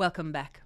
Welcome back.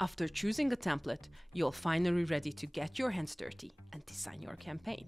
After choosing a template, you're finally ready to get your hands dirty and design your campaign.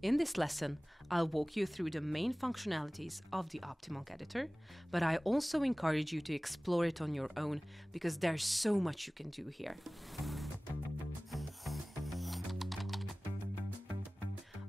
In this lesson, I'll walk you through the main functionalities of the Optimonk editor, but I also encourage you to explore it on your own because there's so much you can do here.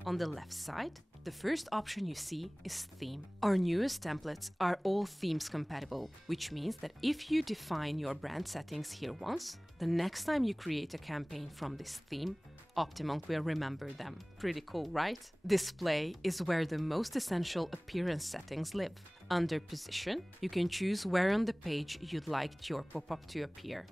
On the left side, the first option you see is theme. Our newest templates are all themes compatible, which means that if you define your brand settings here once, the next time you create a campaign from this theme, Optimonk will remember them. Pretty cool, right? Display is where the most essential appearance settings live. Under Position, you can choose where on the page you'd like your pop-up to appear.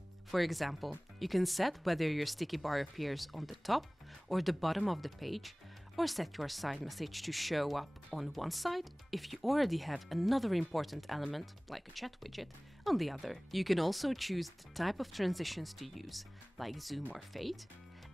For example, you can set whether your sticky bar appears on the top or the bottom of the page, or set your side message to show up on one side if you already have another important element, like a chat widget, on the other. You can also choose the type of transitions to use, like zoom or fade,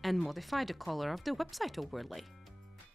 and modify the color of the website overlay.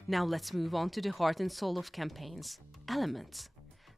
Now let's move on to the heart and soul of campaigns elements.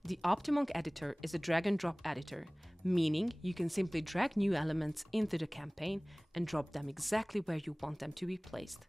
The Optimonk editor is a drag and drop editor, meaning you can simply drag new elements into the campaign and drop them exactly where you want them to be placed,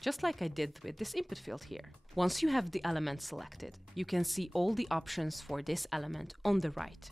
just like I did with this input field here. Once you have the element selected, you can see all the options for this element on the right.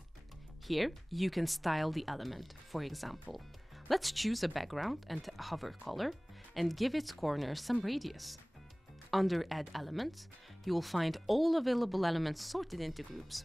Here, you can style the element, for example. Let's choose a background and a hover color and give its corner some radius. Under Add Elements, you will find all available elements sorted into groups.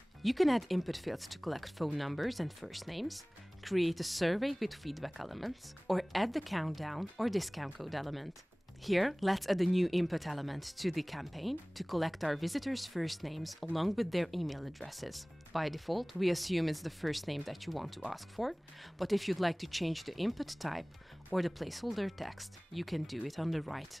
You can add input fields to collect phone numbers and first names, create a survey with feedback elements, or add the countdown or discount code element. Here, let's add a new input element to the campaign to collect our visitors' first names along with their email addresses. By default, we assume it's the first name that you want to ask for, but if you'd like to change the input type or the placeholder text, you can do it on the right.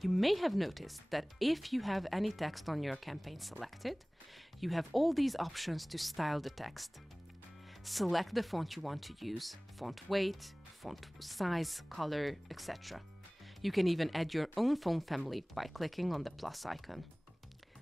You may have noticed that if you have any text on your campaign selected, you have all these options to style the text. Select the font you want to use, font weight, font size, color, etc. You can even add your own font family by clicking on the plus icon.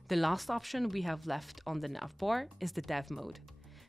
The last option we have left on the navbar is the dev mode.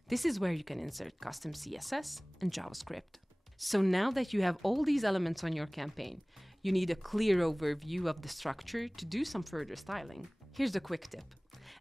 This is where you can insert custom CSS and JavaScript. So now that you have all these elements on your campaign, you need a clear overview of the structure to do some further styling. Here's a quick tip.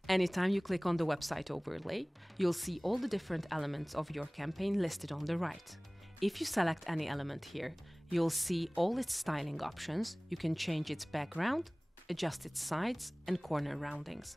Anytime you click on the website overlay, you'll see all the different elements of your campaign listed on the right. If you select any element here, you'll see all its styling options. You can change its background, adjust its sides and corner roundings.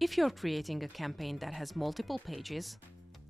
If you're creating a campaign that has multiple pages,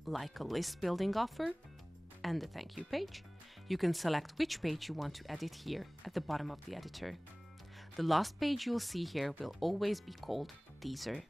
like a list building offer and a thank you page, you can select which page you want to edit here at the bottom of the editor. The last page you'll see here will always be called teaser.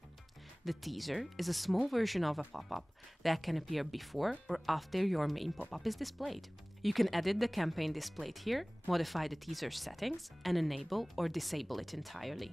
The teaser is a small version of a pop-up that can appear before or after your main pop-up is displayed. You can edit the campaign displayed here, modify the teaser settings, and enable or disable it entirely.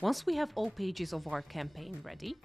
Once we have all pages of our campaign ready,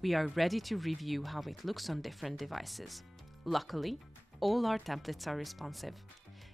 we are ready to review how it looks on different devices. Luckily, all our templates are responsive.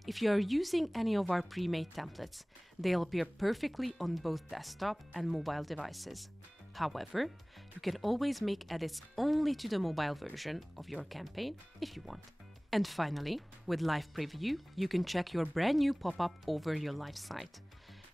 If you are using any of our pre-made templates, they'll appear perfectly on both desktop and mobile devices. However, you can always make edits only to the mobile version of your campaign if you want. And finally, with Live Preview, you can check your brand new pop-up over your live site.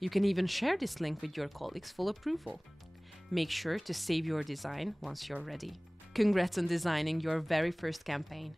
You can even share this link with your colleagues for approval. Make sure to save your design once you're ready. Congrats on designing your very first campaign.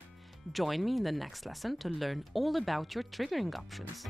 Join me in the next lesson to learn all about your triggering options.